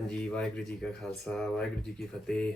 ਹਾਂਜੀ ਵਾਹਿਗੁਰੂ ਜੀ ਕਾ ਖਾਲਸਾ, ਵਾਹਿਗੁਰੂ ਜੀ ਕੀ ਫਤਿਹ।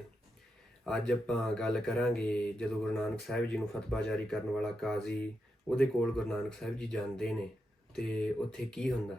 ਅੱਜ ਆਪਾਂ ਗੱਲ ਕਰਾਂਗੇ ਜਦੋਂ ਗੁਰੂ ਨਾਨਕ ਸਾਹਿਬ ਜੀ ਨੂੰ ਫਤਵਾ ਜਾਰੀ ਕਰਨ ਵਾਲਾ ਕਾਜ਼ੀ, ਉਹਦੇ ਕੋਲ ਗੁਰੂ ਨਾਨਕ ਸਾਹਿਬ ਜੀ ਜਾਂਦੇ ਨੇ ਤੇ ਉੱਥੇ ਕੀ ਹੁੰਦਾ?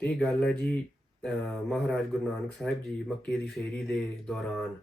ਤੇ ਇਹ ਗੱਲ ਹੈ ਜੀ ਮਹਾਰਾਜ ਗੁਰੂ ਨਾਨਕ ਸਾਹਿਬ ਜੀ ਮੱਕੇ ਦੀ ਫੇਰੀ ਦੇ ਦੌਰਾਨ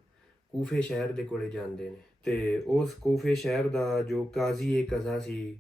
ਕੂਫੇ ਸ਼ਹਿਰ ਦੇ ਕੋਲੇ ਜਾਂਦੇ ਨੇ ਤੇ ਉਸ ਕੂਫੇ ਸ਼ਹਿਰ ਦਾ ਜੋ ਕਾਜ਼ੀ ਏ ਕਜ਼ਾ ਸੀ,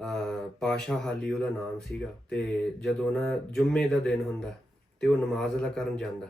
ਅਹ, ਪਾਸ਼ਾ ਹਾਲੀ ਉਹਦਾ ਨਾਮ ਸੀਗਾ ਤੇ ਜਦੋਂ ਨਾ ਜੁਮੇ ਦਾ ਦਿਨ ਹੁੰਦਾ ਤੇ ਉਹ ਨਮਾਜ਼ ਅਦਾ ਕਰਨ ਜਾਂਦਾ।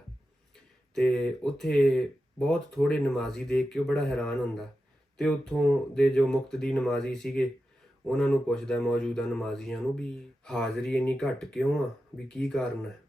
ਤੇ ਉੱਥੇ ਬਹੁਤ ਥੋੜੇ ਨਮਾਜ਼ੀ ਦੇਖ ਕੇ ਉਹ ਬੜਾ ਹੈਰਾਨ ਹੁੰਦਾ। ਤੇ ਉੱਥੋਂ ਦੇ ਜੋ ਮੁਕਤਦੀ ਨਮਾਜ਼ੀ ਸੀਗੇ, ਉਹਨਾਂ ਨੂੰ ਪੁੱਛਦਾ ਮੌਜੂਦਾ ਨਮਾਜ਼ੀਆਂ ਨੂੰ ਵੀ ਹਾਜ਼ਰੀ ਇੰਨੀ ਘੱਟ ਕਿਉਂ ਆ? ਵੀ ਕੀ ਕਾਰਨ ਹੈ?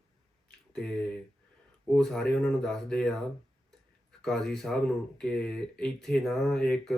ਤੇ ਉਹ ਸਾਰੇ ਉਹਨਾਂ ਨੂੰ ਦੱਸਦੇ ਆ, ਕਾਜ਼ੀ ਸਾਹਿਬ ਨੂੰ ਕਿ ਇੱਥੇ ਨਾ ਇੱਕ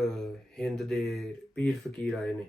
ਹਿੰਦ ਦੇ ਪੀਰ ਫਕੀਰ ਆਏ ਨੇ।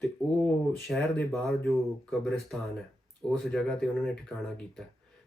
ਤੇ ਉਹ ਸ਼ਹਿਰ ਦੇ ਬਾਹਰ ਜੋ ਕਬਰਸਤਾਨ ਹੈ, ਉਸ ਜਗ੍ਹਾ ਤੇ ਉਹਨਾਂ ਨੇ ਠਿਕਾਣਾ ਕੀਤਾ।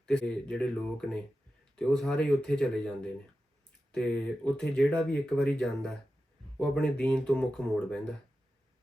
ਤੇ ਜਿਹੜੇ ਲੋਕ ਨੇ ਤੇ ਉਹ ਸਾਰੇ ਹੀ ਉੱਥੇ ਚਲੇ ਜਾਂਦੇ ਨੇ। ਤੇ ਉੱਥੇ ਜਿਹੜਾ ਵੀ ਇੱਕ ਵਾਰੀ ਜਾਂਦਾ, ਉਹ ਆਪਣੇ ਦੀਨ ਤੋਂ ਮੁੱਖ ਮੋੜ ਬੈਂਦਾ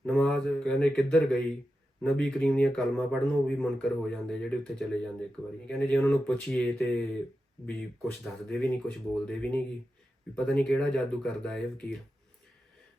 ਨਮਾਜ਼ ਕਹਿੰਦੇ ਕਿੱਧਰ ਗਈ, ਨਬੀ ਕਰੀਮ ਦੀਆਂ ਕਲਮਾਂ ਪੜ੍ਹਨ, ਉਹ ਵੀ ਮੁਨਕਰ ਹੋ ਜਾਂਦੇ ਜਿਹੜੇ ਉੱਥੇ ਚਲੇ ਜਾਂਦੇ ਇੱਕ ਵਾਰੀ। ਕਹਿੰਦੇ ਜੇ ਉਹਨਾਂ ਨੂੰ ਪੁੱਛੀਏ ਤੇ ਵੀ ਕੁਝ ਦੱਸਦੇ ਵੀ ਨਹੀਂ ਕੁਝ ਬੋਲਦੇ ਵੀ ਨਹੀਂ ਗੀ, ਵੀ ਪਤਾ ਨਹੀਂ ਕਿਹੜਾ ਜਾਦੂ ਕਰਦਾ ਇਹ ਫਕੀਰ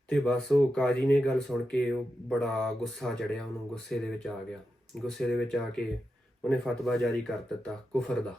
ਤੇ ਬਸ ਉਹ ਕਾਜੀ ਨੇ ਗੱਲ ਸੁਣ ਕੇ ਉਹ ਬੜਾ ਗੁੱਸਾ ਚੜਿਆ ਉਹਨੂੰ, ਗੁੱਸੇ ਦੇ ਵਿੱਚ ਆ ਗਿਆ। ਗੁੱਸੇ ਦੇ ਵਿੱਚ ਆ ਕੇ ਉਹਨੇ ਫਤਵਾ ਜਾਰੀ ਕਰ ਦਿੱਤਾ ਕੁਫਰ ਦਾ।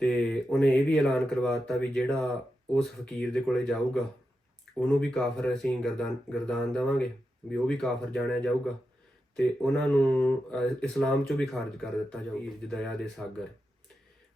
ਤੇ ਉਹਨੇ ਇਹ ਵੀ ਐਲਾਨ ਕਰਵਾ ਦਿੱਤਾ ਵੀ ਜਿਹੜਾ ਉਸ ਫਕੀਰ ਦੇ ਕੋਲੇ ਜਾਊਗਾ, ਉਹਨੂੰ ਵੀ ਕਾਫਰ ਅਸੀਂ ਗਰਦਾਨ ਗਰਦਾਨ ਦੇਵਾਂਗੇ, ਵੀ ਉਹ ਵੀ ਕਾਫਰ ਜਾਣਿਆ ਜਾਊਗਾ ਤੇ ਉਹਨਾਂ ਨੂੰ ਇਸਲਾਮ ਚੋਂ ਵੀ ਖਾਰਜ ਕਰ ਦਿੱਤਾ ਜਾਊਗਾ ਦਇਆ ਦੇ ਸਾਗਰ।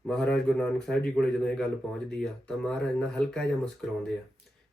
ਮਹਾਰਾਜ ਗੁਰੂ ਨਾਨਕ ਸਾਹਿਬ ਜੀ ਕੋਲੇ ਜਦੋਂ ਇਹ ਗੱਲ ਪਹੁੰਚਦੀ ਆ, ਤਾਂ ਮਹਾਰਾਜ ਨਾ ਹਲਕਾ ਜਿਹਾ ਮੁਸਕਰਾਉਂਦੇ ਆ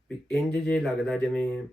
ਵੀ ਇੰਜ ਜੇ ਲੱਗਦਾ ਜਿਵੇਂ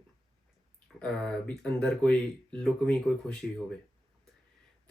ਵੀ ਅੰਦਰ ਕੋਈ ਲੁਕਵੀਂ ਕੋਈ ਖੁਸ਼ੀ ਹੋਵੇ।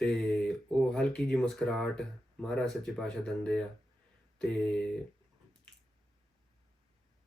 ਤੇ ਉਹ ਹਲਕੀ ਜੀ ਮੁਸਕਰਾਹਟ ਮਹਾਰਾਜ ਸੱਚੇ ਪਾਤਸ਼ਾਹ ਦਿੰਦੇ ਆ ਤੇ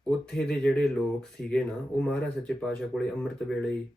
ਉੱਥੇ ਦੇ ਜਿਹੜੇ ਲੋਕ ਸੀਗੇ ਨਾ, ਉਹ ਮਹਾਰਾਜ ਸੱਚੇ ਪਾਤਸ਼ਾਹ ਕੋਲੇ ਅੰਮ੍ਰਿਤ ਵੇਲੇ ਹੀ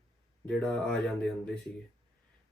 ਜਿਹੜਾ ਆ ਜਾਂਦੇ ਹੁੰਦੇ ਸੀਗੇ।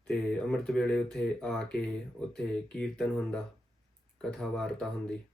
ਤੇ ਅੰਮ੍ਰਿਤ ਵੇਲੇ ਉੱਥੇ ਆ ਕੇ ਉੱਥੇ ਕੀਰਤਨ ਹੁੰਦਾ, ਕਥਾ ਵਾਰਤਾ ਹੁੰਦੀ।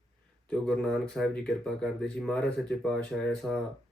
ਤੇ ਉਹ ਗੁਰੂ ਨਾਨਕ ਸਾਹਿਬ ਜੀ ਕਿਰਪਾ ਕਰਦੇ ਸੀ, ਮਹਾਰਾਜ ਸੱਚੇ ਪਾਤਸ਼ਾਹ ਐਸਾ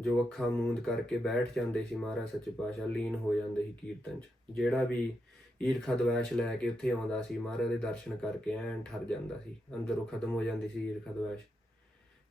ਜੋ ਅੱਖਾਂ ਮੂੰਦ ਕਰਕੇ ਬੈਠ ਜਾਂਦੇ ਸੀ, ਮਹਾਰਾਜ ਸੱਚੇ ਪਾਤਸ਼ਾਹ ਲੀਨ ਹੋ ਜਾਂਦੇ ਸੀ ਕੀਰਤਨ 'ਚ। ਜਿਹੜਾ ਵੀ ਈਰਖਾ ਦਵੈਸ਼ ਲੈ ਕੇ ਉੱਥੇ ਆਉਂਦਾ ਸੀ, ਮਹਾਰਾਜ ਦੇ ਦਰਸ਼ਨ ਕਰਕੇ ਐਨ ਠਰ ਜਾਂਦਾ ਸੀ, ਅੰਦਰੋਂ ਖਤਮ ਹੋ ਜਾਂਦੀ ਸੀ ਈਰਖਾ ਦਵੈਸ਼।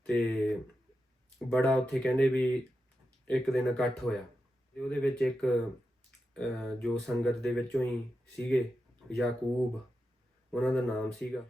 ਤੇ ਬੜਾ ਉੱਥੇ ਕਹਿੰਦੇ ਵੀ ਇੱਕ ਦਿਨ ਇਕੱਠ ਹੋਇਆ। ਤੇ ਉਹਦੇ ਵਿੱਚ ਇੱਕ ਜੋ ਸੰਗਤ ਦੇ ਵਿੱਚੋਂ ਹੀ ਸੀਗੇ, ਯਾਕੂਬ, ਉਹਨਾਂ ਦਾ ਨਾਮ ਸੀਗਾ।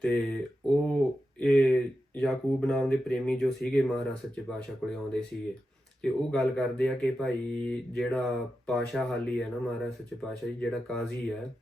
ਤੇ ਉਹ, ਇਹ ਯਾਕੂਬ ਨਾਮ ਦੇ ਪ੍ਰੇਮੀ ਜੋ ਸੀਗੇ ਮਹਾਰਾਜ ਸੱਚੇ ਪਾਤਸ਼ਾਹ ਕੋਲੇ ਆਉਂਦੇ ਸੀਗੇ। ਤੇ ਉਹ ਗੱਲ ਕਰਦੇ ਆ ਕਿ ਭਾਈ ਜਿਹੜਾ ਪਾਸ਼ਾ ਹਾਲੀ ਹੈ ਨਾ ਮਹਾਰਾਜ ਸੱਚੇ ਪਾਤਸ਼ਾਹ ਜੀ, ਜਿਹੜਾ ਕਾਜ਼ੀ ਹੈ,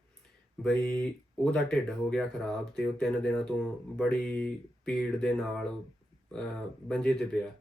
ਬਈ ਉਹਦਾ ਢਿੱਡ ਹੋ ਗਿਆ ਖਰਾਬ ਤੇ ਉਹ ਤਿੰਨ ਦਿਨਾਂ ਤੋਂ ਬੜੀ ਪੀੜ ਦੇ ਨਾਲ ਬੰਜੇ ਤੇ ਪਿਆ।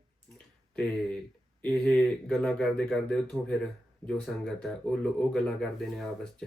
ਤੇ ਇਹ ਗੱਲਾਂ ਕਰਦੇ ਕਰਦੇ ਉੱਥੋਂ ਫਿਰ ਜੋ ਸੰਗਤ ਹੈ, ਉਹ ਲੋ- ਉਹ ਗੱਲਾਂ ਕਰਦੇ ਨੇ ਆਪਸ ਚ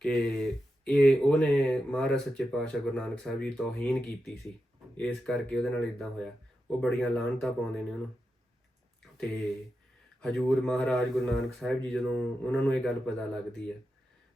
ਕਿ ਇਹ, ਉਹਨੇ ਮਹਾਰਾਜ ਸੱਚੇ ਪਾਤਸ਼ਾਹ ਗੁਰੂ ਨਾਨਕ ਸਾਹਿਬ ਜੀ ਦੀ ਤੋਹੀਨ ਕੀਤੀ ਸੀ। ਇਸ ਕਰਕੇ ਉਹਦੇ ਨਾਲ ਇਦਾਂ ਹੋਇਆ। ਉਹ ਬੜੀਆਂ ਲਾਹਨਤਾਂ ਪਾਉਂਦੇ ਨੇ ਉਹਨੂੰ। ਤੇ ਹਜੂਰ ਮਹਾਰਾਜ ਗੁਰੂ ਨਾਨਕ ਸਾਹਿਬ ਜੀ ਜਦੋਂ ਉਹਨਾਂ ਨੂੰ ਇਹ ਗੱਲ ਪਤਾ ਲੱਗਦੀ ਹੈ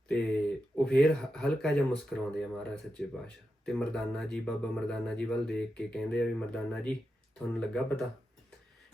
ਤੇ ਉਹ ਫੇਰ ਹ- ਹਲਕਾ ਜਿਹਾ ਮੁਸਕਰਾਉਂਦੇ ਆ ਮਹਾਰਾਜ ਸੱਚੇ ਪਾਤਸ਼ਾਹ। ਤੇ ਮਰਦਾਨਾ ਜੀ, ਬਾਬਾ ਮਰਦਾਨਾ ਜੀ ਵੱਲ ਦੇਖ ਕੇ ਕਹਿੰਦੇ ਆ ਵੀ ਮਰਦਾਨਾ ਜੀ, ਤੁਹਾਨੂੰ ਲੱਗਾ ਪਤਾ?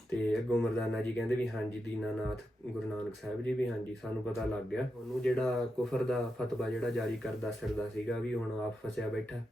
ਤੇ ਅੱਗੋਂ ਮਰਦਾਨਾ ਜੀ ਕਹਿੰਦੇ ਵੀ ਹਾਂਜੀ, ਦੀਨਾਨਾਥ ਗੁਰੂ ਨਾਨਕ ਸਾਹਿਬ ਜੀ ਵੀ ਹਾਂਜੀ, ਸਾਨੂੰ ਪਤਾ ਲੱਗ ਗਿਆ। ਉਹਨੂੰ ਜਿਹੜਾ ਕੁਫਰ ਦਾ ਫਤਵਾ ਜਿਹੜਾ ਜਾਰੀ ਕਰਦਾ ਸਿਰਦਾ ਸੀਗਾ ਵੀ ਹੁਣ ਆਪ ਫਸਿਆ ਬੈਠਾ।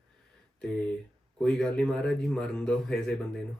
ਤੇ ਕੋਈ ਗੱਲ ਨਹੀਂ ਮਹਾਰਾਜ ਜੀ, ਮਰਨ ਦੋ ਐਸੇ ਬੰਦੇ ਨੂੰ।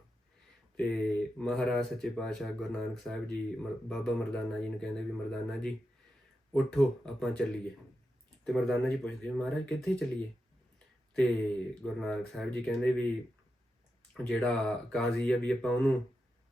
ਤੇ ਮਹਾਰਾਜ ਸੱਚੇ ਪਾਤਸ਼ਾਹ ਗੁਰੂ ਨਾਨਕ ਸਾਹਿਬ ਜੀ ਮਰ- ਬਾਬਾ ਮਰਦਾਨਾ ਜੀ ਨੂੰ ਕਹਿੰਦੇ ਵੀ ਮਰਦਾਨਾ ਜੀ, ਉੱਠੋ, ਆਪਾਂ ਚੱਲੀਏ। ਤੇ ਮਰਦਾਨਾ ਜੀ ਪੁੱਛਦੇ ਵੀ ਮਹਾਰਾਜ, ਕਿੱਥੇ ਚੱਲੀਏ? ਤੇ ਗੁਰੂ ਨਾਨਕ ਸਾਹਿਬ ਜੀ ਕਹਿੰਦੇ ਵੀ ਜਿਹੜਾ ਕਾਜ਼ੀ ਆ ਵੀ ਆਪਾਂ ਉਹਨੂੰ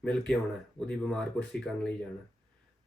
ਮਿਲ ਕੇ ਆਉਣਾ, ਉਹਦੀ ਬਿਮਾਰ ਕੁਰਸੀ ਕਰਨ ਲਈ ਜਾਣਾ।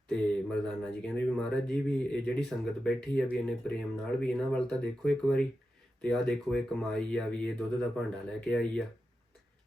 ਤੇ ਮਰਦਾਨਾ ਜੀ ਕਹਿੰਦੇ ਵੀ, ਮਹਾਰਾਜ ਜੀ, ਵੀ ਇਹ ਜਿਹੜੀ ਸੰਗਤ ਬੈਠੀ ਆ, ਵੀ ਇਹਨੇ ਪ੍ਰੇਮ ਨਾਲ ਵੀ ਇਹਨਾਂ ਵੱਲ ਤਾਂ ਦੇਖੋ ਇੱਕ ਵਾਰੀ, ਤੇ ਆਹ ਦੇਖੋ, ਇਹ ਕਮਾਈ ਆ, ਵੀ ਇਹ ਦੁੱਧ ਦਾ ਭਾਂਡਾ ਲੈ ਕੇ ਆਈ ਆ।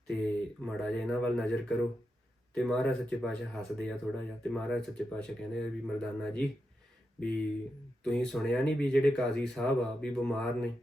ਤੇ ਮਾੜਾ ਜਿਹਾ ਇਹਨਾਂ ਵੱਲ ਨਜ਼ਰ ਕਰੋ ਤੇ ਮਹਾਰਾਜ ਸੱਚੇ ਪਾਤਸ਼ਾਹ ਹੱਸਦੇ ਆ ਥੋੜਾ ਜਿਹਾ ਤੇ ਮਹਾਰਾਜ ਸੱਚੇ ਪਾਤਸ਼ਾਹ ਕਹਿੰਦੇ ਆ ਵੀ ਮਰਦਾਨਾ ਜੀ, ਵੀ ਤੁਸੀਂ ਸੁਣਿਆ ਨਹੀਂ ਵੀ ਜਿਹੜੇ ਕਾਜ਼ੀ ਸਾਹਿਬ ਆ ਵੀ ਬਿਮਾਰ ਨੇ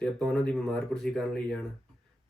ਤੇ ਆਪਾਂ ਉਹਨਾਂ ਦੀ ਬਿਮਾਰ ਕੁਰਸੀ ਕਰਨ ਲਈ ਜਾਣਾ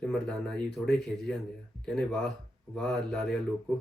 ਤੇ ਮਰਦਾਨਾ ਜੀ ਥੋੜੇ ਖਿੱਚ ਜਾਂਦੇ ਆ, ਕਹਿੰਦੇ ਵਾਹ ਵਾਹ ਅੱਲਾ ਦੇ ਲੋਕੋ,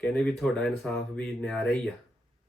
ਕਹਿੰਦੇ ਵੀ ਤੁਹਾਡਾ ਇਨਸਾਫ ਵੀ ਨਿਆਰਾ ਹੀ ਆ,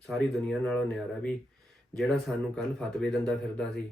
ਸਾਰੀ ਦੁਨੀਆ ਨਾਲੋਂ ਨਿਆਰਾ ਵੀ ਜਿਹੜਾ ਸਾਨੂੰ ਕੱਲ ਫਤਵੇ ਦਿੰਦਾ ਫਿਰਦਾ ਸੀ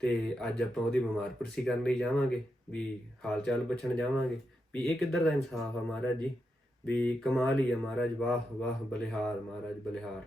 ਤੇ ਅੱਜ ਆਪਾਂ ਉਹਦੀ ਬਿਮਾਰ ਕੁਰਸੀ ਕਰਨ ਲਈ ਜਾਵਾਂਗੇ, ਵੀ ਹਾਲ ਚਾਲ ਪੁੱਛਣ ਜਾਵਾਂਗੇ ਵੀ ਇਹ ਕਿੱਧਰ ਦਾ ਇਨਸਾਫ ਆ ਮਹਾਰਾਜ ਜੀ? ਵੀ ਕਮਾਲ ਹੀ ਆ ਮਹਾਰਾਜ, ਵਾਹ ਵਾਹ, ਬਲਿਹਾਰ ਮਹਾਰਾਜ, ਬਲਿਹਾਰ।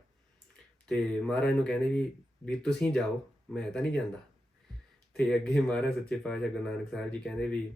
ਤੇ ਮਹਾਰਾਜ ਨੂੰ ਕਹਿੰਦੇ ਵੀ ਵੀ ਤੁਸੀਂ ਜਾਓ, ਮੈਂ ਤਾਂ ਨਹੀਂ ਜਾਂਦਾ। ਤੇ ਅੱਗੇ ਮਹਾਰਾਜ ਸੱਚੇ ਪਾਤਸ਼ਾਹ ਗੁਰੂ ਨਾਨਕ ਸਾਹਿਬ ਜੀ ਕਹਿੰਦੇ ਵੀ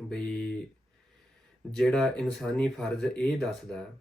ਬਈ ਜਿਹੜਾ ਇਨਸਾਨੀ ਫਰਜ਼ ਇਹ ਦੱਸਦਾ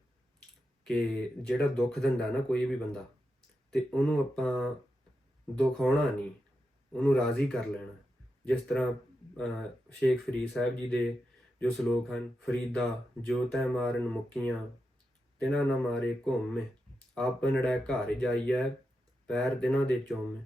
ਕਿ ਜਿਹੜਾ ਦੁੱਖ ਦਿੰਦਾ ਨਾ ਕੋਈ ਵੀ ਬੰਦਾ, ਤੇ ਉਹਨੂੰ ਆਪਾਂ ਦੁਖਾਉਣਾ ਨਹੀਂ, ਉਹਨੂੰ ਰਾਜ਼ੀ ਕਰ ਲੈਣਾ। ਜਿਸ ਤਰ੍ਹਾਂ ਸ਼ੇਖ ਫਰੀਦ ਸਾਹਿਬ ਜੀ ਦੇ ਜੋ ਸ਼ਲੋਕ ਹਨ, ਫਰੀਦਾ, ਜੋ ਤੈ ਮਾਰਨ ਮੁਕੀਆਂ, ਤਿਨਾ ਨਾ ਮਾਰੇ ਘੁੰਮੇ, ਆਪ ਨੜੈ ਘਰ ਜਾਈਐ, ਪੈਰ ਦਿਨਾਂ ਦੇ ਚੋਮੇ।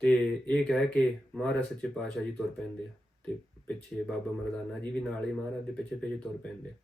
ਤੇ ਇਹ ਕਹਿ ਕੇ ਮਹਾਰਾਜ ਸੱਚੇ ਪਾਤਸ਼ਾਹ ਜੀ ਤੁਰ ਪੈਂਦੇ ਆ। ਤੇ ਪਿੱਛੇ ਬਾਬਾ ਮਰਦਾਨਾ ਜੀ ਵੀ ਨਾਲ ਹੀ ਮਹਾਰਾਜ ਦੇ ਪਿੱਛੇ ਪਿੱਛੇ ਤੁਰ ਪੈਂਦੇ ਆ।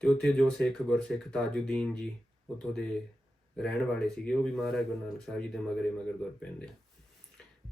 ਤੇ ਉੱਥੇ ਜੋ ਸਿੱਖ ਗੁਰਸਿੱਖ ਤਾਜੁਦੀਨ ਜੀ, ਉੱਥੋਂ ਦੇ ਰਹਿਣ ਵਾਲੇ ਸੀਗੇ, ਉਹ ਵੀ ਮਹਾਰਾਜ ਗੁਰੂ ਨਾਨਕ ਸਾਹਿਬ ਜੀ ਦੇ ਮਗਰੇ ਮਗਰ ਤੁਰ ਪੈਂਦੇ ਆ।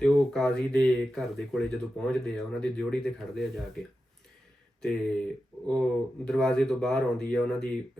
ਤੇ ਉਹ ਕਾਜ਼ੀ ਦੇ ਘਰ ਦੇ ਕੋਲੇ ਜਦੋਂ ਪਹੁੰਚਦੇ ਆ, ਉਹਨਾਂ ਦੀ ਦਿਉੜੀ ਤੇ ਖੜਦੇ ਆ ਜਾ ਕੇ। ਤੇ ਉਹ ਦਰਵਾਜ਼ੇ ਤੋਂ ਬਾਹਰ ਆਉਂਦੀ ਹੈ ਉਹਨਾਂ ਦੀ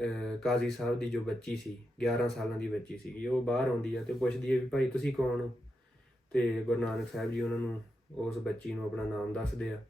ਕਾਜ਼ੀ ਸਾਹਿਬ ਦੀ ਜੋ ਬੱਚੀ ਸੀ 11 ਸਾਲਾਂ ਦੀ ਬੱਚੀ ਸੀਗੀ, ਉਹ ਬਾਹਰ ਆਉਂਦੀ ਆ ਤੇ ਪੁੱਛਦੀ ਹੈ ਵੀ ਭਾਈ ਤੁਸੀਂ ਕੌਣ ਹੋ? ਤੇ ਗੁਰੂ ਨਾਨਕ ਸਾਹਿਬ ਜੀ ਉਹਨਾਂ ਨੂੰ ਉਸ ਬੱਚੀ ਨੂੰ ਆਪਣਾ ਨਾਮ ਦੱਸਦੇ ਆ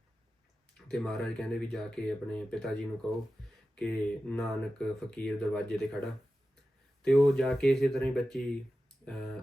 ਤੇ ਮਹਾਰਾਜ ਕਹਿੰਦੇ ਵੀ ਜਾ ਕੇ ਆਪਣੇ ਪਿਤਾ ਜੀ ਨੂੰ ਕਹੋ ਕਿ ਨਾਨਕ ਫਕੀਰ ਦਰਵਾਜ਼ੇ ਤੇ ਖੜਾ। ਤੇ ਉਹ ਜਾ ਕੇ ਇਸੇ ਤਰ੍ਹਾਂ ਹੀ ਬੱਚੀ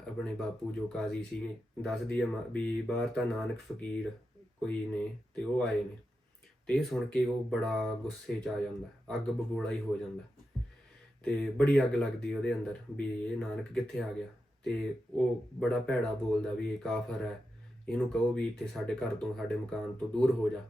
ਆਪਣੇ ਬਾਪੂ ਜੋ ਕਾਜ਼ੀ ਸੀਗੇ, ਦੱਸਦੀ ਆ ਮ- ਵੀ ਬਾਹਰ ਤਾਂ ਨਾਨਕ ਫਕੀਰ ਕੋਈ ਨੇ ਤੇ ਉਹ ਆਏ ਨੇ। ਤੇ ਇਹ ਸੁਣ ਕੇ ਉਹ ਬੜਾ ਗੁੱਸੇ 'ਚ ਆ ਜਾਂਦਾ ਅੱਗ ਬਬੂਲਾ ਹੀ ਹੋ ਜਾਂਦਾ ਤੇ ਬੜੀ ਅੱਗ ਲੱਗਦੀ ਉਹਦੇ ਅੰਦਰ ਵੀ ਇਹ ਨਾਨਕ ਕਿੱਥੇ ਆ ਗਿਆ? ਤੇ ਉਹ ਬੜਾ ਭੈੜਾ ਬੋਲਦਾ ਵੀ ਇਹ ਕਾਫਰ ਹੈ, ਇਹਨੂੰ ਕਹੋ ਵੀ ਇੱਥੇ ਸਾਡੇ ਘਰ ਤੋਂ, ਸਾਡੇ ਮਕਾਨ ਤੋਂ ਦੂਰ ਹੋ ਜਾ।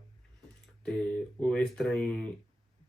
ਤੇ ਉਹ ਇਸ ਤਰ੍ਹਾਂ ਹੀ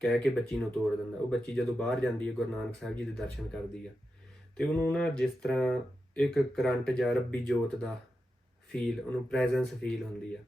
ਕਹਿ ਕੇ ਬੱਚੀ ਨੂੰ ਤੋੜ ਦਿੰਦਾ ਉਹ ਬੱਚੀ ਜਦੋਂ ਬਾਹਰ ਜਾਂਦੀ ਹੈ, ਗੁਰੂ ਨਾਨਕ ਸਾਹਿਬ ਜੀ ਦੇ ਦਰਸ਼ਨ ਕਰਦੀ ਆ। ਤੇ ਉਹਨੂੰ ਨਾ ਜਿਸ ਤਰ੍ਹਾਂ ਇੱਕ ਕਰੰਟ ਜਾਂ ਰੱਬੀ ਜੋਤ ਦਾ ਫੀਲ ਉਹਨੂੰ ਪ੍ਰੈਜ਼ੈਂਸ ਫੀਲ ਹੁੰਦੀ ਆ।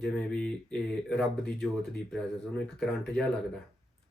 ਜਿਵੇਂ ਵੀ ਇਹ ਰੱਬ ਦੀ ਜੋਤ ਦੀ ਪ੍ਰੈਜ਼ੈਂਸ ਉਹਨੂੰ ਇੱਕ ਕਰੰਟ ਜਿਹਾ ਲੱਗਦਾ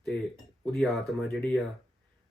ਤੇ ਉਹਦੀ ਆਤਮਾ ਜਿਹੜੀ ਆ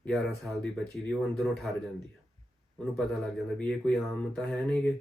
11 ਸਾਲ ਦੀ ਬੱਚੀ ਦੀ, ਉਹ ਅੰਦਰੋਂ ਠਰ ਜਾਂਦੀ ਆ। ਉਹਨੂੰ ਪਤਾ ਲੱਗ ਜਾਂਦਾ ਵੀ ਇਹ ਕੋਈ ਆਮ ਤਾਂ ਹੈ ਨਹੀਂਗੇ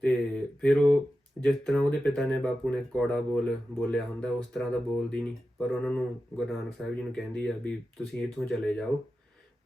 ਤੇ ਫਿਰ ਉਹ ਜਿਸ ਤਰ੍ਹਾਂ ਉਹਦੇ ਪਿਤਾ ਨੇ ਬਾਪੂ ਨੇ ਕੌੜਾ ਬੋਲ ਬੋਲਿਆ ਹੁੰਦਾ, ਉਸ ਤਰ੍ਹਾਂ ਦਾ ਬੋਲਦੀ ਨਹੀਂ ਪਰ ਉਹਨਾਂ ਨੂੰ ਗੁਰੂ ਨਾਨਕ ਸਾਹਿਬ ਜੀ ਨੂੰ ਕਹਿੰਦੀ ਆ ਵੀ ਤੁਸੀਂ ਇੱਥੋਂ ਚਲੇ ਜਾਓ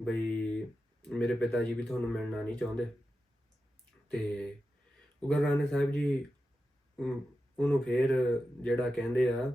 ਬਈ ਮੇਰੇ ਪਿਤਾ ਜੀ ਵੀ ਤੁਹਾਨੂੰ ਮਿਲਣਾ ਨਹੀਂ ਚਾਹੁੰਦੇ। ਤੇ ਉਹ ਗੁਰੂ ਨਾਨਕ ਸਾਹਿਬ ਜੀ ਉਹਨੂੰ ਫੇਰ ਜਿਹੜਾ ਕਹਿੰਦੇ ਆ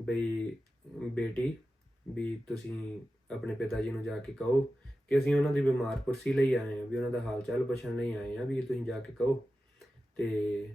ਬਈ ਬੇਟੀ ਵੀ ਤੁਸੀਂ ਆਪਣੇ ਪਿਤਾ ਜੀ ਨੂੰ ਜਾ ਕੇ ਕਹੋ ਕਿ ਅਸੀਂ ਉਹਨਾਂ ਦੀ ਬਿਮਾਰ ਪੁਰਸੀ ਲਈ ਆਏ ਆ ਵੀ ਉਹਨਾਂ ਦਾ ਹਾਲ ਚਾਲ ਪੁੱਛਣ ਲਈ ਆਏ ਆ ਵੀ ਤੁਸੀਂ ਜਾ ਕੇ ਕਹੋ। ਤੇ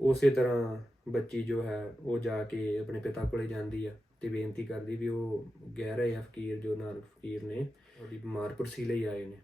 ਉਸੇ ਤਰ੍ਹਾਂ ਬੱਚੀ ਜੋ ਹੈ, ਉਹ ਜਾ ਕੇ ਆਪਣੇ ਪਿਤਾ ਕੋਲੇ ਜਾਂਦੀ ਆ ਤੇ ਬੇਨਤੀ ਕਰਦੀ ਵੀ ਉਹ ਗਹਿਰਾ ਆ ਫਕੀਰ, ਜੋ ਨਾਨਕ ਫਕੀਰ ਨੇ, ਉਹਦੀ ਬਿਮਾਰ ਪੁਰਸੀ ਲਈ ਆਏ ਨੇ।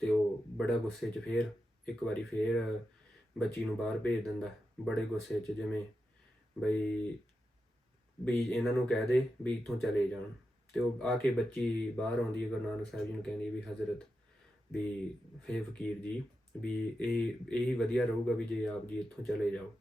ਤੇ ਉਹ ਬੜਾ ਗੁੱਸੇ 'ਚ ਫੇਰ ਇੱਕ ਵਾਰੀ ਫੇਰ ਬੱਚੀ ਨੂੰ ਬਾਹਰ ਭੇਜ ਦਿੰਦਾ, ਬੜੇ ਗੁੱਸੇ 'ਚ ਜਿਵੇਂ ਬਈ ਵੀ ਇਹਨਾਂ ਨੂੰ ਕਹਿ ਦੇ ਵੀ ਇੱਥੋਂ ਚਲੇ ਜਾਣ। ਤੇ ਉਹ ਆ ਕੇ ਬੱਚੀ ਬਾਹਰ ਆਉਂਦੀ ਹੈ, ਗੁਰੂ ਨਾਨਕ ਸਾਹਿਬ ਜੀ ਨੂੰ ਕਹਿੰਦੀ ਵੀ ਹਜ਼ਰਤ ਵੀ ਫੇ ਫਕੀਰ ਜੀ ਵੀ ਇਹ, ਇਹੀ ਵਧੀਆ ਰਹੂਗਾ ਵੀ ਜੇ ਆਪ ਜੀ ਇੱਥੋਂ ਚਲੇ ਜਾਓ।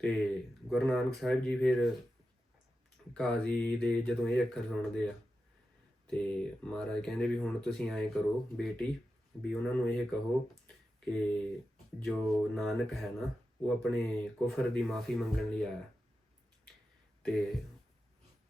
ਤੇ ਗੁਰੂ ਨਾਨਕ ਸਾਹਿਬ ਜੀ ਫਿਰ ਕਾਜ਼ੀ ਦੇ ਜਦੋਂ ਇਹ ਅੱਖਰ ਸੁਣਦੇ ਆ, ਤੇ ਮਹਾਰਾਜ ਕਹਿੰਦੇ ਵੀ ਹੁਣ ਤੁਸੀਂ ਐਂ ਕਰੋ ਬੇਟੀ ਵੀ ਉਹਨਾਂ ਨੂੰ ਇਹ ਕਹੋ ਕਿ ਜੋ ਨਾਨਕ ਹੈ ਨਾ, ਉਹ ਆਪਣੇ ਕੁਫਰ ਦੀ ਮਾਫੀ ਮੰਗਣ ਲਈ ਆਇਆ। ਤੇ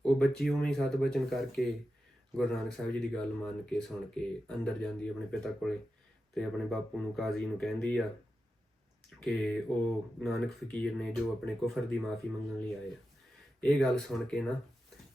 ਉਹ ਬੱਚੀ ਉਵੇਂ ਹੀ ਸਤ ਬਚਨ ਕਰਕੇ ਗੁਰੂ ਨਾਨਕ ਸਾਹਿਬ ਜੀ ਦੀ ਗੱਲ ਮੰਨ ਕੇ, ਸੁਣ ਕੇ ਅੰਦਰ ਜਾਂਦੀ ਆਪਣੇ ਪਿਤਾ ਕੋਲੇ ਤੇ ਆਪਣੇ ਬਾਪੂ ਨੂੰ, ਕਾਜ਼ੀ ਨੂੰ ਕਹਿੰਦੀ ਆ ਕਿ ਉਹ ਨਾਨਕ ਫਕੀਰ ਨੇ ਜੋ ਆਪਣੇ ਕੁਫਰ ਦੀ ਮਾਫੀ ਮੰਗਣ ਲਈ ਆਏ ਆ। ਇਹ ਗੱਲ ਸੁਣ ਕੇ ਨਾ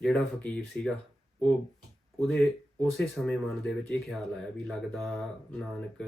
ਜਿਹੜਾ ਫਕੀਰ ਸੀਗਾ, ਉਹ ਉਹਦੇ ਉਸੇ ਸਮੇਂ ਮਨ ਦੇ ਵਿੱਚ ਇਹ ਖਿਆਲ ਆਇਆ ਵੀ ਲੱਗਦਾ ਨਾਨਕ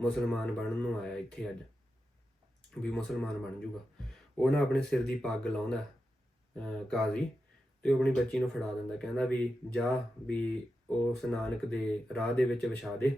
ਮੁਸਲਮਾਨ ਬਣਨ ਨੂੰ ਆਇਆ ਇੱਥੇ ਅੱਜ, ਵੀ ਮੁਸਲਮਾਨ ਬਣ ਜੂਗਾ ਉਹ ਨਾ ਆਪਣੇ ਸਿਰ ਦੀ ਪੱਗ ਲਾਉਂਦਾ, ਅਹ ਕਾਜ਼ੀ, ਤੇ ਉਹ ਆਪਣੀ ਬੱਚੀ ਨੂੰ ਫੜਾ ਦਿੰਦਾ, ਕਹਿੰਦਾ ਵੀ ਜਾ ਵੀ ਉਸ ਨਾਨਕ ਦੇ ਰਾਹ ਦੇ ਵਿੱਚ ਵਿਛਾ ਦੇ,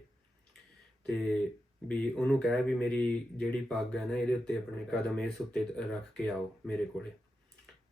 ਤੇ ਵੀ ਉਹਨੂੰ ਕਹਿ ਵੀ ਮੇਰੀ ਜਿਹੜੀ ਪੱਗ ਹੈ ਨਾ, ਇਹਦੇ ਉੱਤੇ ਆਪਣੇ ਕਦਮ ਇਸ ਉੱਤੇ ਰੱਖ ਕੇ ਆਓ ਮੇਰੇ ਕੋਲੇ।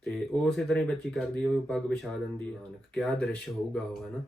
ਤੇ ਉਹ ਉਸੇ ਤਰ੍ਹਾਂ ਹੀ ਬੱਚੀ ਕਰਦੀ ਉਹ ਪੱਗ ਵਿਛਾ ਦਿੰਦੀ ਹੈ। ਨਾਨਕ, ਕਿਆ ਦ੍ਰਿਸ਼ ਹੋਊਗਾ ਉਹ, ਹੈ ਨਾ?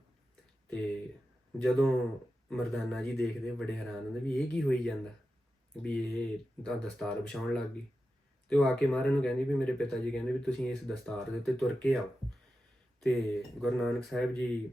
ਤੇ ਜਦੋਂ ਮਰਦਾਨਾ ਜੀ ਦੇਖਦੇ ਬੜੇ ਹੈਰਾਨ ਹੁੰਦੇ ਵੀ ਇਹ ਕੀ ਹੋਈ ਜਾਂਦਾ? ਵੀ ਇਹ ਤਾਂ ਦਸਤਾਰ ਵਿਛਾਉਣ ਲੱਗ ਗਈ। ਤੇ ਉਹ ਆ ਕੇ ਮਹਾਰਾਜ ਨੂੰ ਕਹਿੰਦੀ ਵੀ ਮੇਰੇ ਪਿਤਾ ਜੀ ਕਹਿੰਦੇ ਵੀ ਤੁਸੀਂ ਇਸ ਦਸਤਾਰ ਦੇ ਉੱਤੇ ਤੁਰ ਕੇ ਆਓ। ਤੇ ਗੁਰੂ ਨਾਨਕ ਸਾਹਿਬ ਜੀ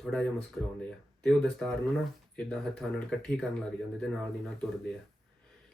ਥੋੜਾ ਜਿਹਾ ਮੁਸਕਰਾਉਂਦੇ ਆ। ਤੇ ਉਹ ਦਸਤਾਰ ਨੂੰ ਨਾ ਇਦਾਂ ਹੱਥਾਂ ਨਾਲ ਇਕੱਠੀ ਕਰਨ ਲੱਗ ਜਾਂਦੇ ਤੇ ਨਾਲ ਦੀ ਨਾਲ ਤੁਰਦੇ ਆ।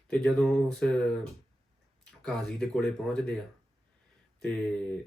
ਤੇ ਜਦੋਂ ਉਸ ਕਾਜ਼ੀ ਦੇ ਕੋਲੇ ਪਹੁੰਚਦੇ ਆ, ਤੇ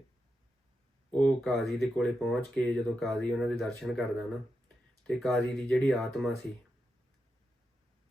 ਉਹ ਕਾਜ਼ੀ ਦੇ ਕੋਲੇ ਪਹੁੰਚ ਕੇ ਜਦੋਂ ਕਾਜ਼ੀ ਉਹਨਾਂ ਦੇ ਦਰਸ਼ਨ ਕਰਦਾ ਨਾ ਤੇ ਕਾਜ਼ੀ ਦੀ ਜਿਹੜੀ ਆਤਮਾ ਸੀ,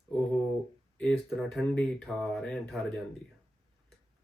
ਉਹ ਇਸ ਤਰ੍ਹਾਂ ਠੰਡੀ ਠਾਰ ਐਂ ਠਰ ਜਾਂਦੀ ਆ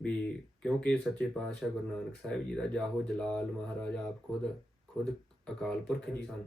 ਵੀ ਕਿਉਂਕਿ ਸੱਚੇ ਪਾਤਸ਼ਾਹ ਗੁਰੂ ਨਾਨਕ ਸਾਹਿਬ ਜੀ ਦਾ ਜਾਹੋ ਜਲਾਲ ਮਹਾਰਾਜ ਆਪ ਖੁਦ ਖੁਦ ਅਕਾਲ ਪੁਰਖ ਜੀ ਸਨ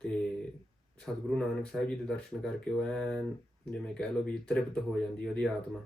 ਤੇ ਸਤਿਗੁਰੂ ਨਾਨਕ ਸਾਹਿਬ ਜੀ ਦੇ ਦਰਸ਼ਨ ਕਰਕੇ ਉਹ ਐਨ ਜਿਵੇਂ ਕਹਿ ਲਓ ਵੀ ਤ੍ਰਿਪਤ ਹੋ ਜਾਂਦੀ ਉਹਦੀ ਆਤਮਾ।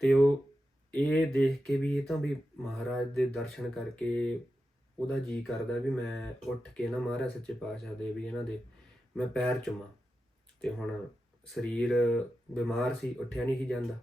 ਤੇ ਉਹ ਇਹ ਦੇਖ ਕੇ ਵੀ ਇਹ ਤਾਂ ਵੀ ਮਹਾਰਾਜ ਦੇ ਦਰਸ਼ਨ ਕਰਕੇ ਉਹਦਾ ਜੀ ਕਰਦਾ ਵੀ ਮੈਂ ਉੱਠ ਕੇ ਨਾ ਮਹਾਰਾਜ ਸੱਚੇ ਪਾਤਸ਼ਾਹ ਦੇ ਵੀ ਇਹਨਾਂ ਦੇ ਮੈਂ ਪੈਰ ਚੁੰਮਾਂ। ਤੇ ਹੁਣ ਸਰੀਰ ਬਿਮਾਰ ਸੀ, ਉੱਠਿਆ ਨਹੀਂ ਸੀ ਜਾਂਦਾ।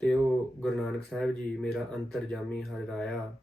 ਤੇ ਉਹ ਗੁਰੂ ਨਾਨਕ ਸਾਹਿਬ ਜੀ ਮੇਰਾ ਅੰਤਰਜਾਮੀ ਹਰ ਰਾਇਆ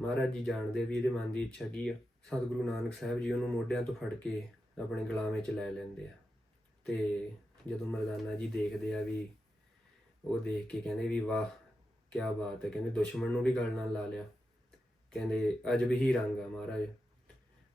ਮਹਾਰਾਜ ਜੀ ਜਾਣਦੇ ਵੀ ਇਹਦੇ ਮਨ ਦੀ ਇੱਛਾ ਕੀ ਆ। ਸਤਿਗੁਰੂ ਨਾਨਕ ਸਾਹਿਬ ਜੀ ਉਹਨੂੰ ਮੋਢਿਆਂ ਤੋਂ ਫੜ ਕੇ ਆਪਣੇ ਗੁਲਾਮੇ 'ਚ ਲੈ ਲੈਂਦੇ ਆ। ਤੇ ਜਦੋਂ ਮਰਦਾਨਾ ਜੀ ਦੇਖਦੇ ਆ ਵੀ ਉਹ ਦੇਖ ਕੇ ਕਹਿੰਦੇ ਵੀ ਵਾਹ ਕੀ ਬਾਤ ਹੈ। ਕਹਿੰਦੇ ਦੁਸ਼ਮਣ ਨੂੰ ਵੀ ਗੱਲ ਨਾਲ ਲਾ ਲਿਆ। ਕਹਿੰਦੇ ਅਜਬ ਹੀ ਰੰਗ ਆ ਮਹਾਰਾਜ।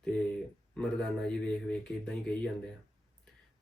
ਤੇ ਮਰਦਾਨਾ ਜੀ ਵੇਖ ਵੇਖ ਕੇ ਇਦਾਂ ਹੀ ਕਹੀ ਜਾਂਦੇ ਆ।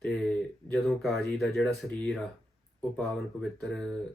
ਤੇ ਜਦੋਂ ਕਾਜੀ ਦਾ ਜਿਹੜਾ ਸਰੀਰ ਆ, ਉਹ ਪਾਵਨ ਪਵਿੱਤਰ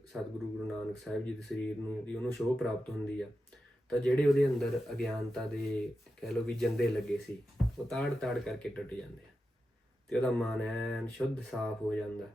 ਸਤਿਗੁਰੂ ਗੁਰੂ ਨਾਨਕ ਸਾਹਿਬ ਜੀ ਦੇ ਸਰੀਰ ਨੂੰ ਦੀ ਉਹਨੂੰ ਸ਼ੋਭ ਪ੍ਰਾਪਤ ਹੁੰਦੀ ਆ, ਤਾਂ ਜਿਹੜੇ ਉਹਦੇ ਅੰਦਰ ਅਗਿਆਨਤਾ ਦੇ ਕਹਿ ਲਓ ਵੀ ਜੰਦੇ ਲੱਗੇ ਸੀ, ਉਹ ਤਾੜ ਤਾੜ ਕਰਕੇ ਟੁੱਟ ਜਾਂਦੇ ਆ। ਤੇ ਉਹਦਾ ਮਨ ਐਨ ਸ਼ੁੱਧ ਸਾਫ਼ ਹੋ ਜਾਂਦਾ।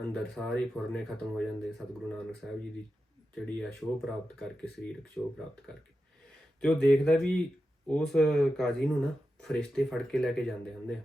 ਅੰਦਰ ਸਾਰੇ ਫੁਰਨੇ ਖਤਮ ਹੋ ਜਾਂਦੇ ਸਤਿਗੁਰੂ ਨਾਨਕ ਸਾਹਿਬ ਜੀ ਦੀ ਜਿਹੜੀ ਆ ਸ਼ੋਭ ਪ੍ਰਾਪਤ ਕਰਕੇ, ਸਰੀਰਕ ਸ਼ੋਭ ਪ੍ਰਾਪਤ ਕਰਕੇ। ਤੇ ਉਹ ਦੇਖਦਾ ਵੀ ਉਸ ਕਾਜ਼ੀ ਨੂੰ ਨਾ ਫਰਿਸ਼ਤੇ ਫੜ ਕੇ ਲੈ ਕੇ ਜਾਂਦੇ ਹੁੰਦੇ ਆ।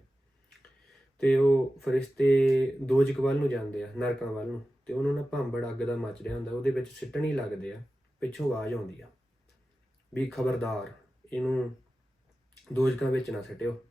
ਤੇ ਉਹ ਫਰਿਸ਼ਤੇ ਦੋਜਕ ਵੱਲ ਨੂੰ ਜਾਂਦੇ ਆ ਨਰਕਾਂ ਵੱਲ ਨੂੰ। ਤੇ ਉਹਨੂੰ ਨਾ ਭਾਂਬੜ ਅੱਗ ਦਾ ਮੱਚ ਰਿਹਾ ਹੁੰਦਾ, ਉਹਦੇ ਵਿੱਚ ਸਿੱਟਣ ਹੀ ਲੱਗਦੇ ਆ, ਪਿੱਛੋਂ ਆਵਾਜ਼ ਆਉਂਦੀ ਆ ਵੀ ਖਬਰਦਾਰ, ਇਹਨੂੰ ਦੋਜਕਾਂ ਵਿੱਚ ਨਾ ਸਿੱਟਿਓ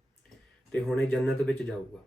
ਤੇ ਹੁਣ ਇਹ ਜੰਨਤ ਵਿੱਚ ਜਾਊਗਾ।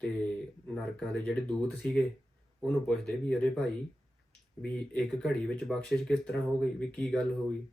ਤੇ ਨਰਕਾਂ ਦੇ ਜਿਹੜੇ ਦੂਤ ਸੀਗੇ, ਉਹਨੂੰ ਪੁੱਛਦੇ ਵੀ, ਅਰੇ ਭਾਈ, ਵੀ ਇੱਕ ਘੜੀ ਵਿੱਚ ਬਖਸ਼ਿਸ਼ ਕਿਸ ਤਰ੍ਹਾਂ ਹੋ ਗਈ? ਵੀ ਕੀ ਗੱਲ ਹੋ ਗਈ?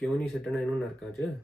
ਕਿਉਂ ਨਹੀਂ ਸਿੱਟਣਾ ਇਹਨੂੰ ਨਰਕਾਂ 'ਚ?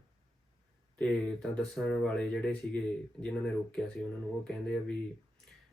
ਤੇ ਤਾਂ ਦੱਸਣ ਵਾਲੇ ਜਿਹੜੇ ਸੀਗੇ, ਜਿਨ੍ਹਾਂ ਨੇ ਰੋਕਿਆ ਸੀ ਉਹਨਾਂ ਨੂੰ, ਉਹ ਕਹਿੰਦੇ ਆ ਵੀ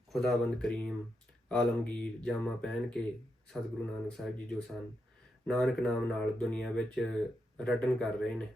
ਖੁਦਾਵੰਦ ਕਰੀਮ, ਆਲਮਗੀਰ, ਜਾਮਾ ਪਹਿਨ ਕੇ ਸਤਿਗੁਰੂ ਨਾਨਕ ਸਾਹਿਬ ਜੀ ਜੋ ਸਨ, ਨਾਨਕ ਨਾਮ ਨਾਲ ਦੁਨੀਆ ਵਿੱਚ ਰਟਨ ਕਰ ਰਹੇ ਨੇ।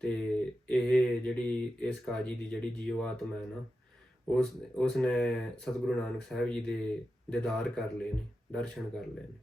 ਤੇ ਇਹ ਜਿਹੜੀ ਇਸ ਕਾਜੀ ਦੀ ਜਿਹੜੀ ਜੀਵ ਆਤਮਾ ਹੈ ਨਾ, ਉਸ ਉਸ ਨੇ ਸਤਿਗੁਰੂ ਨਾਨਕ ਸਾਹਿਬ ਜੀ ਦੇ ਦੀਦਾਰ ਕਰ ਲਏ ਨੇ, ਦਰਸ਼ਨ ਕਰ ਲਏ ਨੇ।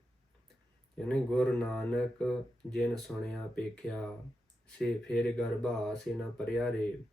ਯਾਨੀ ਗੁਰ ਨਾਨਕ ਜਿਨ ਸੁਣਿਆ ਪੇਖਿਆ, ਸੇ ਫੇਰ ਗਰਭਾ ਸੇ ਨਾ ਪਰਿਆ ਰੇ।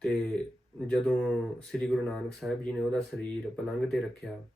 ਤੇ ਜਦੋਂ ਸ੍ਰੀ ਗੁਰੂ ਨਾਨਕ ਸਾਹਿਬ ਜੀ ਨੇ ਉਹਦਾ ਸਰੀਰ ਪਲੰਘ ਤੇ ਰੱਖਿਆ,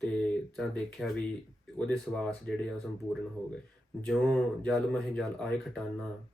ਤੇ ਤਾਂ ਦੇਖਿਆ ਵੀ ਉਹਦੇ ਸਵਾਸ ਜਿਹੜੇ ਆ ਉਹ ਸੰਪੂਰਨ ਹੋ ਗਏ। ਜਿਉਂ ਜਲ ਮਹਿ ਜਲ ਆਏ ਖਟਾਨਾ,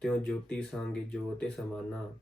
ਤਿਉ ਜੋਤੀ ਸੰਗ ਜੋਤੇ ਸਮਾਨਾ।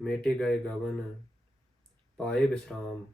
ਮੇਟੇ ਗਏ ਗਵਨ, ਪਾਏ ਵਿਸਰਾਮ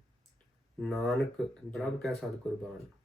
ਨਾਨਕ ਪ੍ਰਭ ਕੈ ਸਤ ਕੁਰਬਾਨ।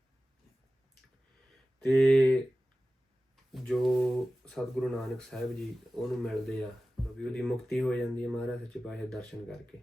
ਤੇ ਜੋ ਸਤਿਗੁਰੂ ਨਾਨਕ ਸਾਹਿਬ ਜੀ, ਉਹਨੂੰ ਮਿਲਦੇ ਆ, ਵੀ ਉਹਦੀ ਮੁਕਤੀ ਹੋ ਜਾਂਦੀ ਹੈ ਮਹਾਰਾਜ ਸੱਚੇ ਪਾਤਸ਼ਾਹ ਦਰਸ਼ਨ ਕਰਕੇ।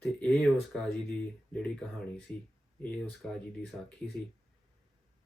ਤੇ ਇਹ ਉਸ ਕਾਜੀ ਦੀ ਜਿਹੜੀ ਕਹਾਣੀ ਸੀ, ਇਹ ਉਸ ਕਾਜੀ ਦੀ ਸਾਖੀ ਸੀ।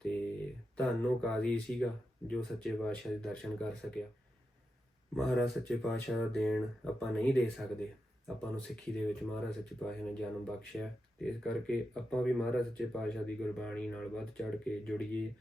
ਤੇ ਧੰਨੋ ਕਾਜੀ ਸੀਗਾ ਜੋ ਸੱਚੇ ਪਾਤਸ਼ਾਹ ਦੇ ਦਰਸ਼ਨ ਕਰ ਸਕਿਆ। ਮਹਾਰਾਜ ਸੱਚੇ ਪਾਤਸ਼ਾਹ ਦਾ ਦੇਣ ਆਪਾਂ ਨਹੀਂ ਦੇ ਸਕਦੇ। ਆਪਾਂ ਨੂੰ ਸਿੱਖੀ ਦੇ ਵਿੱਚ ਮਹਾਰਾਜ ਸੱਚੇ ਪਾਤਸ਼ਾਹ ਨੇ ਜਨਮ ਬਖਸ਼ਿਆ। ਤੇ ਇਸ ਕਰਕੇ ਆਪਾਂ ਵੀ ਮਹਾਰਾਜ ਸੱਚੇ ਪਾਤਸ਼ਾਹ ਦੀ ਗੁਰਬਾਣੀ ਨਾਲ ਵੱਧ ਚੜ ਕੇ ਜੁੜੀਏ।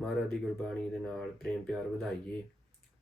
ਮਹਾਰਾਜ ਦੀ ਗੁਰਬਾਣੀ ਦੇ ਨਾਲ ਪ੍ਰੇਮ ਪਿਆਰ ਵਧਾਈਏ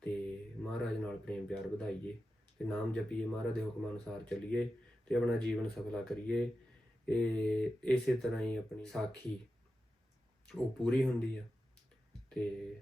ਤੇ ਮਹਾਰਾਜ ਨਾਲ ਪ੍ਰੇਮ ਪਿਆਰ ਵਧਾਈਏ ਤੇ ਨਾਮ ਜਪੀਏ, ਮਹਾਰਾਜ ਦੇ ਹੁਕਮ ਅਨੁਸਾਰ ਚੱਲੀਏ ਤੇ ਆਪਣਾ ਜੀਵਨ ਸਫਲਾ ਕਰੀਏ। ਇਹ, ਇਸੇ ਤਰ੍ਹਾਂ ਹੀ ਆਪਣੀ ਸਾਖੀ ਉਹ ਪੂਰੀ ਹੁੰਦੀ ਆ ਤੇ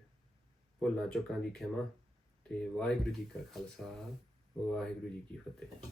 ਭੁੱਲਾਂ ਚੁੱਕਾਂ ਦੀ ਖਿਮਾ ਤੇ ਵਾਹਿਗੁਰੂ ਜੀ ਕਾ ਖਾਲਸਾ, ਵਾਹਿਗੁਰੂ ਜੀ ਕੀ ਫਤਿਹ।